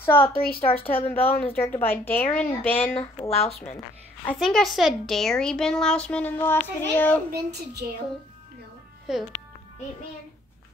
Saw Three Stars Tobin Bell and is directed by Darren Ben Lausman. I think I said Derry Ben Lausman in the last Has video. Ant-Man been to jail? No. Who? Ant-Man?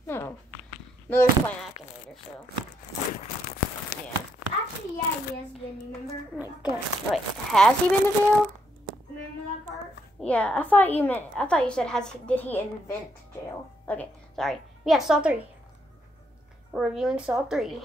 No. Miller's playing Akinator, so. Yeah. Actually, yeah, he has been. Remember? Oh my gosh. Wait, has he been to jail? Remember that part? Yeah, I thought you meant. I thought you said has he, did he invent jail? Okay, sorry. Yeah, Saw three. We're reviewing Saw three.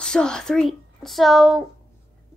Saw three. So,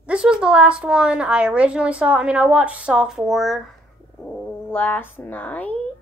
this was the last one I originally saw. I mean, I watched Saw four last night.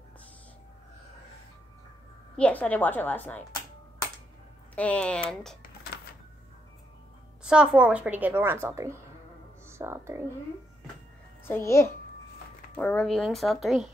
Yes, I did watch it last night. And Saw four was pretty good, but we're on Saw three. Saw three. So yeah, we're reviewing Saw three,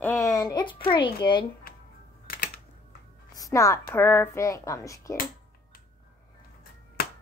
and it's pretty good. It's not perfect. I'm just kidding.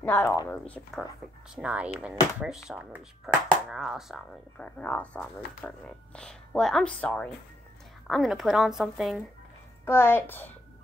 Not all movies are perfect. Not even the first Saw movie's perfect. Or all Saw movies perfect. All Saw movies perfect. Well, I'm sorry. I'm gonna put on something, but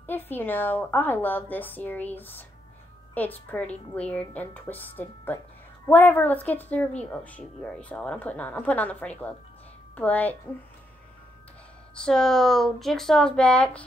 if you know, I love this series. It's pretty weird and twisted, but whatever. Let's get to the review. Oh shoot, you already saw what I'm putting on. I'm putting on the Freddy Club, but so Jigsaw's back.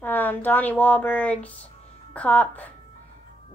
Um, Donnie Wahlberg's cop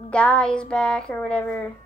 guy is back or whatever,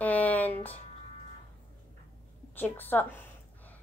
and Jigsaw.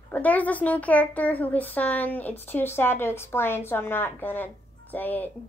But there's this new character who his son. It's too sad to explain, so I'm not gonna say it.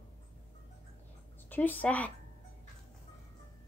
It's too sad.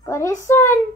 But his son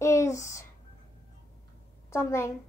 is something.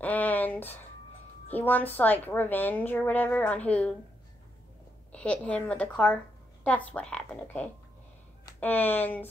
And he wants like revenge or whatever on who hit him with the car. That's what happened, okay? And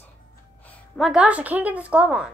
my gosh, I can't get this glove on.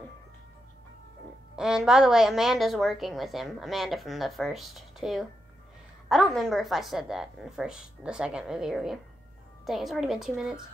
And by the way, Amanda's working with him. Amanda from the first two. I don't remember if I said that in the first, the second movie review. Dang, it's already been two minutes.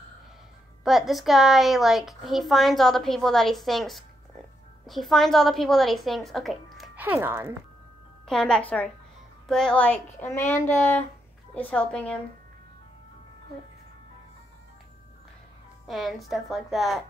But this guy, like, he finds all the people that he thinks. He finds all the people that he thinks. Okay, hang on. Okay, I'm back. Sorry, but like Amanda is helping him and stuff like that,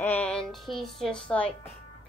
and he's just like,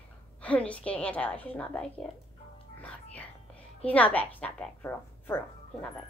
I'm just kidding. Anti Lasher's not back yet. Not yet. He's not back. He's not back for real. For real. He's not back.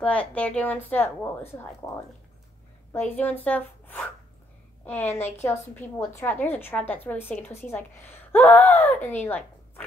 But they're doing stuff. Whoa, this is high quality. But he's doing stuff, and they kill some people with trap. There's a trap that's really sick and twisted. He's like, ah! and he's like,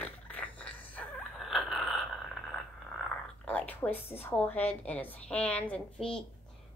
like twists his whole head and his hands and feet.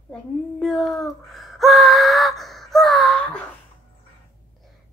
Like no, ah! Ah!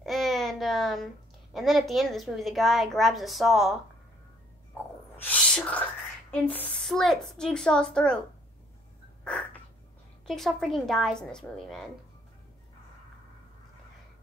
and um, and then at the end of this movie, the guy grabs a saw and slits Jigsaw's throat. Jigsaw freaking dies in this movie, man.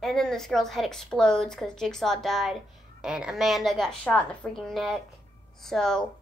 And then this girl's head explodes because Jigsaw died, and Amanda got shot in the freaking neck. So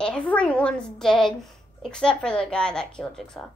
everyone's dead except for the guy that killed Jigsaw.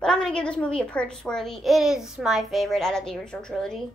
But I'm gonna give this movie a purchase worthy. It is my favorite out of the original trilogy.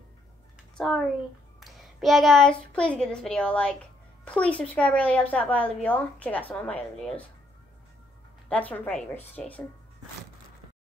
Sorry. But yeah, guys, please give this video a like. Please subscribe, really helps out. But I love you all. Check out some of my other videos. That's from Freddy vs. Jason.